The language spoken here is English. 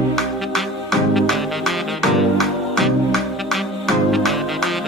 you